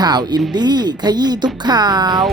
ข่าวอินดี้ขยี้ทุกข่าว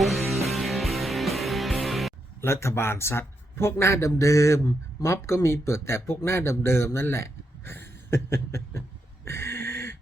รัฐบาลซัดพวกหน้าเดิมๆม็อบก็มีเปิดแต่พวกหน้าเดิมๆนั่นแหละ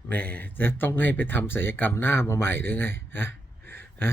แหมจะต้องให้ไปทำศัลยกรรมหน้ามาใหม่หรือไงฮะฮะ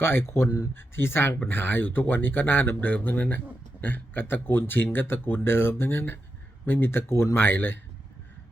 ก็ไอคนที่สร้างปัญหาอยู่ทุกวันนี้ก็หน้าเดิมๆทั้งนั้นนะนะก็ตระกูลชินก็ตระกูลเดิมทั้งนั้นนะไม่มีตระกูลใหม่เลย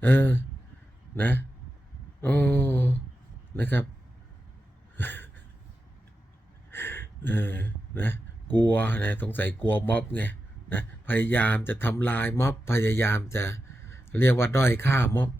เออ นะ โอ้ นะครับ เออนะกลัวนะสงสัยกลัวม็อบไงนะพยายามจะทำลายม็อบพยายามจะเรียกว่าด้อยค่าม็อบ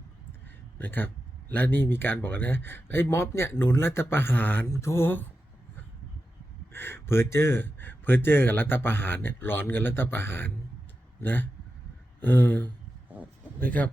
นะครับแล้วนี่มีการบอกนะไอ้ม็อบเนี่ยหนุนรัฐประหารโธ่เพอเจอร์เพอเจอร์กับรัฐประหารเนี่ยหลอนกับรัฐประหารนะเออนะครับ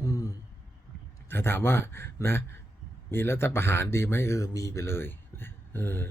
อืมถ้าถามว่านะ มีรัฐประหารดีไหมเออมีไปเลย เออ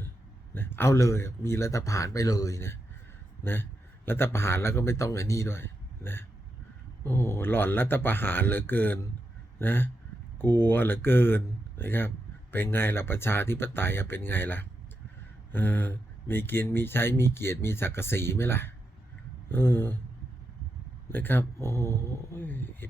นะเอาเลยมีรัฐประหารไปเลยนะนะรัฐประหารแล้วก็ไม่ต้องไอ้นี่ด้วยนะโอ้หล่อนรัฐประหารเหลือเกินนะกลัวเหลือเกินนะครับ เป็นไงล่ะประชาธิปไตยเป็นไงล่ะเออมีกินมีใช้มีเกียรติมีศักดิ์ศรีไหมล่ะเออนะครับ โอ้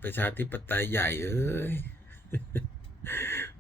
ประชาธิปไตยใหญ่เอ้ย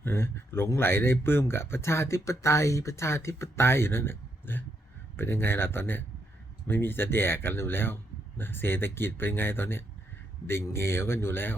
นะหลงไหลได้ปลื้มกับประชาธิปไตยประชาธิปไตยอยู่นั่นน่ะนะเป็นยังไงล่ะตอนเนี้ยไม่มีจะแดกกันอยู่แล้วนะเศรษฐกิจเป็นไงตอนเนี้ยดิ่งเหวกันอยู่แล้ว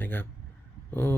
นะครับโอ้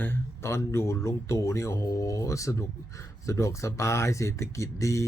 นะตอนอยู่ลุงตู่นี่โอ้โหสนุกสะดวกสบายเศรษฐกิจดี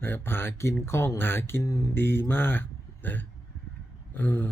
นะครับหากินคล่องหากินดีมากนะเออ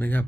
นะครับ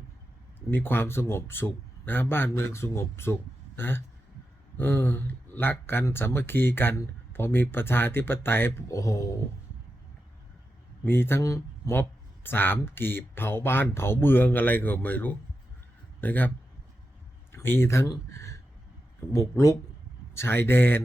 มีความสงบสุขนะบ้านเมืองสงบสุข นะเออรักกันสามัคคีกัน พอมีประชาธิปไตยโอ้โห มีทั้งม็อบสามกีบเผาบ้านเผาเมืองอะไรก็ไม่รู้นะครับ มีทั้งบุกลุกชายแดน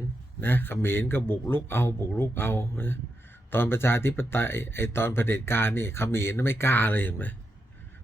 นะเขมรก็บุกลุกเอาบุกลุกเอานะตอนประชาธิปไตยไอตอนเผด็จการนี่เขมรไม่กล้าเลยเห็นไหม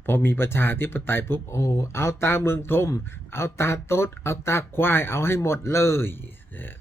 พอมีประชาธิปไตยปุ๊บโอ้เอาตาเมืองทม เอาตาโต๊ดเอาตาควายเอาให้หมดเลยเนี่ย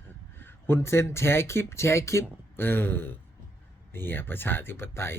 คุณเซนแชร์คลิปแชร์คลิป เออนี่อะประชาธิปไตย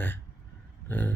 นะเออ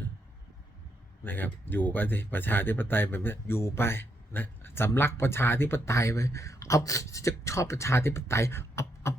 นะครับ อยู่ไปสิประชาธิปไตยแบบนี้อยู่ไปนะสำลักประชาธิปไตยไปเอาจะชอบประชาธิปไตยอับอับ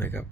นะครับ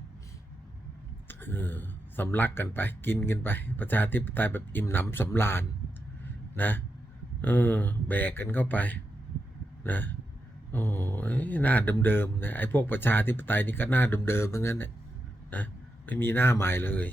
เออ สำลักกันไป กินกันไป ประชาธิปไตยแบบอิ่มหนำสำราญนะ เออ แบกกันเข้าไป นะโอ้ยหน้าเดิมๆนะไอ้พวกประชาธิปไตยนี่ก็หน้าเดิมๆทั้งนั้นแหละนะไม่มีหน้าใหม่เลย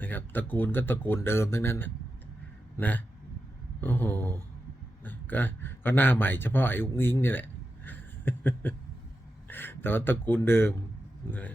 นะครับตระกูลก็ตระกูลเดิมทั้งนั้นนะนะโอ้โหนะก็ก็หน้าใหม่เฉพาะไอ้อุ้งอิงนี่แหละ แต่ว่าตระกูลเดิมนะ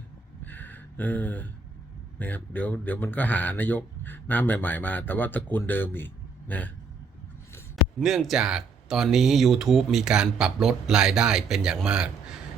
เออ นะครับเดี๋ยวเดี๋ยวมันก็หานายกหน้าใหม่ ๆ มา แต่ว่าตระกูลเดิมอีกนะเนื่องจากตอนนี้ YouTube มีการปรับลดรายได้เป็นอย่างมาก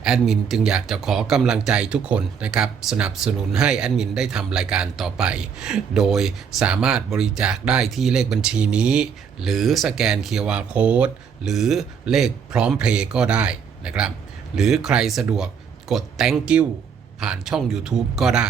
แอดมินจึงอยากจะขอกำลังใจทุกคนนะครับ สนับสนุนให้แอดมินได้ทำรายการต่อไป โดยสามารถบริจาคได้ที่เลขบัญชีนี้ หรือสแกน QR Code หรือเลขพร้อมเพลย์ก็ได้นะครับ หรือใครสะดวกกด thank you ผ่านช่อง YouTube ก็ได้